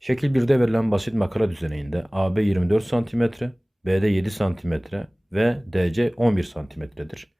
Şekil 1'de verilen basit makara düzeneğinde AB 24 cm, BD 7 cm ve DC 11 cm'dir.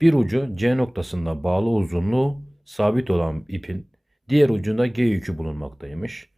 Bir ucu C noktasında bağlı uzunluğu sabit olan ipin diğer ucunda G yükü bulunmaktaymış.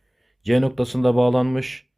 C noktasında bağlanmış,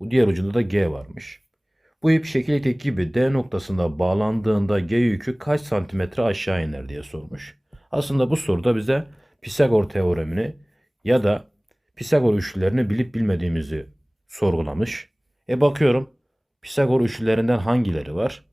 bu diğer ucunda da G varmış. Bu ip şekildeki gibi D noktasında bağlandığında G yükü kaç santimetre aşağı iner diye sormuş. Aslında bu soruda bize Pisagor teoremini ya da Pisagor üçlülerini bilip bilmediğimizi sorgulamış. E bakıyorum Pisagor üçlülerinden hangileri var?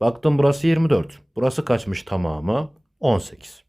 Baktım burası 24. Burası kaçmış tamamı? 18.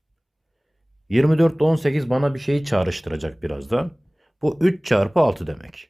24 ile 18 bana bir şeyi çağrıştıracak birazdan. Bu 3 çarpı 6 demek.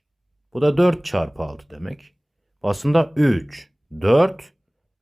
Bu da 4 çarpı 6 demek. Aslında 3, 4,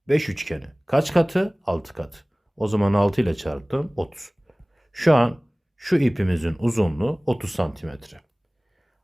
5 üçgeni. Kaç katı? 6 katı. O zaman 6 ile çarptım 30. Şu an şu ipimizin uzunluğu 30 santimetre.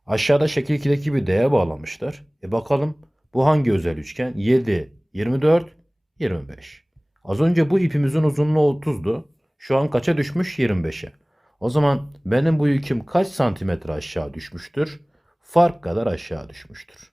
Aşağıda şekil 2'deki bir D'ye bağlamışlar. E bakalım bu hangi özel üçgen? 7, 24, 25. Az önce bu ipimizin uzunluğu 30'du. Şu an kaça düşmüş? 25'e. O zaman benim bu yüküm kaç santimetre aşağı düşmüştür? Fark kadar aşağı düşmüştür.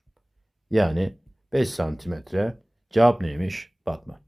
Yani 5 santimetre. Cevap neymiş? Bakma.